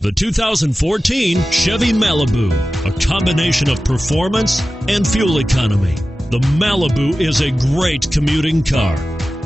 The 2014 Chevy Malibu, a combination of performance and fuel economy. The Malibu is a great commuting car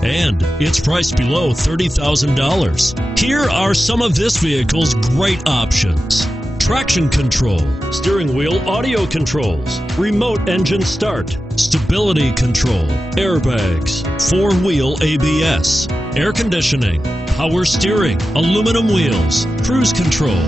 and it's priced below $30,000. Here are some of this vehicle's great options. Traction control, steering wheel audio controls, remote engine start, stability control, airbags, four-wheel ABS, air conditioning, power steering, aluminum wheels, cruise control.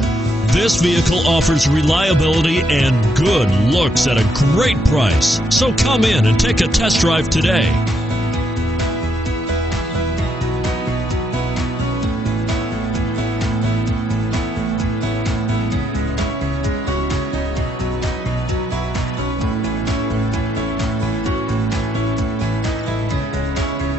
This vehicle offers reliability and good looks at a great price. So come in and take a test drive today.